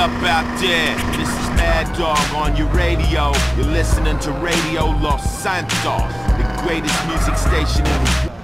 up out there? This is Mad Dog on your radio. You're listening to Radio Los Santos, the greatest music station in the world.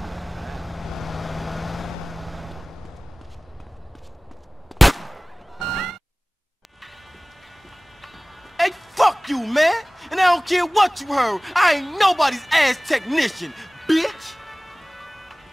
Hey, fuck you, man! And I don't care what you heard. I ain't nobody's ass technician, bitch!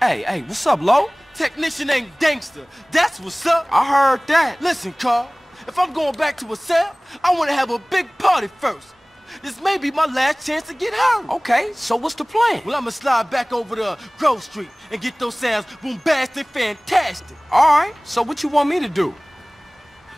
Hey, hey, what's up, Loc? Technician ain't gangster. That's what's up. I heard that. Listen, Carl. If I'm going back to a cell, I want to have a big party first. This may be my last chance to get hurt. Okay, so what's the plan? Well, I'ma slide back over to Grove Street and get those sounds bombastic, fantastic. All right, so what you want me to do?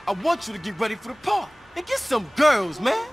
I want you to get ready for the party and get some girls, man.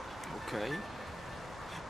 Okay.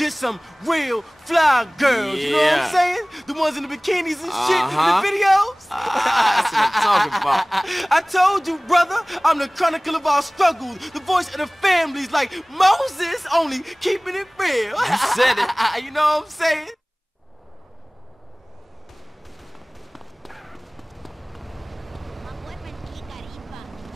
Get some real fly girls, you know what I'm saying? The ones in the bikinis and shit Uh-huh. in the videos. That's what I'm talking about. I told you, brother, I'm the chronicle of our struggles, the voice of the families like Moses, only keeping it real. You said it. you know what I'm saying?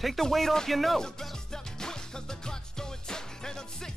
Take the weight off your nose.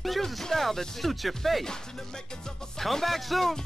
Choose a style that suits your face. Come back soon.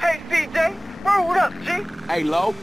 Hey, CJ, roll up, G. Hey, Loc.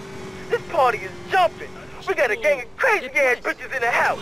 This party is jumping. We got a gang of crazy ass bitches in the house.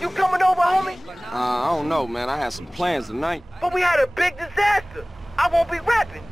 You coming over, homie? Uh, I don't know, man. I had some plans tonight. But we had a big disaster. I won't be rapping.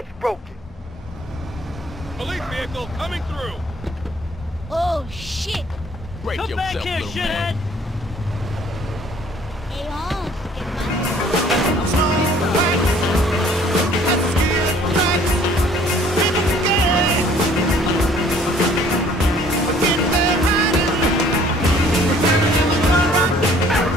My broken. Police vehicle coming through. Oh shit! Break Come yourself, back here, little shithead. Hey Holmes,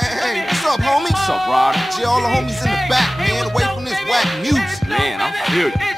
Hey, hey, what's up, homie? What's up, Rod? G, all the homies in the back, man, away from this whack music. Man, I feel you.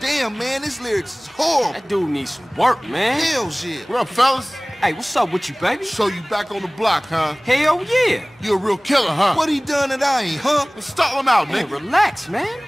Damn, man, this lyrics is horrible. That dude needs some work, man. Hell shit. What up, fellas? Hey, what's up with you, baby? So you back on the block, huh? Hell yeah. You a real killer, huh? What he done that I ain't, huh? Well, stall him out, Man, nigga. relax, man.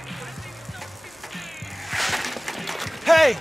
Hey,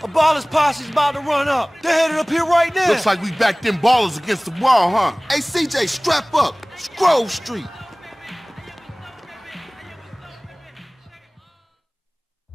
a Ballas posse's about to run up. They're headed up here right now. Looks like we backed them Ballas against the wall, huh? Hey, CJ, strap up. Grove Street.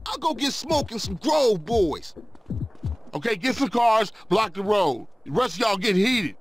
I'll go get smoke smoking some Grove boys. Okay, get some cars, block the road. The rest of y'all get heated.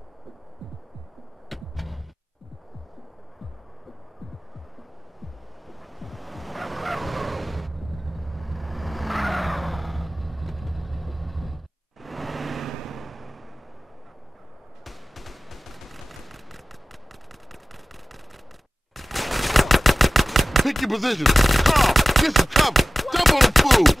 Your position. Carl, get some cover. Dump on the food.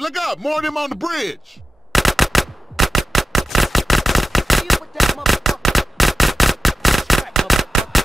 Look up. More of them on the bridge. Deal with that motherfucker. Strap, motherfucker.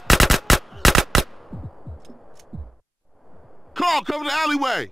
Carl, cover the alleyway.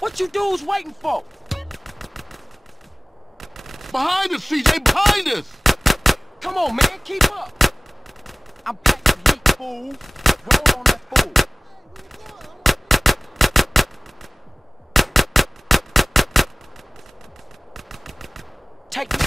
What you dudes waiting for? Behind us, CJ, behind us. Come on, man, keep up. I'm packing heat, fool. Roll on that fool. Take me!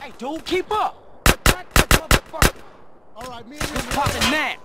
Hey, dude, keep up! Attack that motherfucker! All right, me and Who's him. popping that?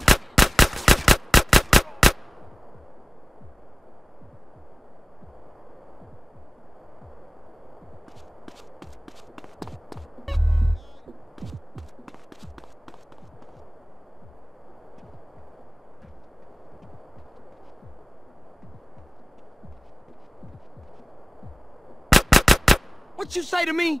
What you say to me?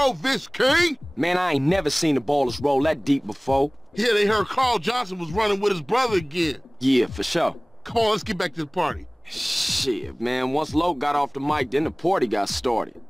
This king. Man, I ain't never seen the Ballas roll that deep before. Yeah, they heard Carl Johnson was running with his brother again. Yeah, for sure. Come on, let's get back to the party. Shit, man, once Loc got off the mic, then the party got started.